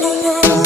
no, no.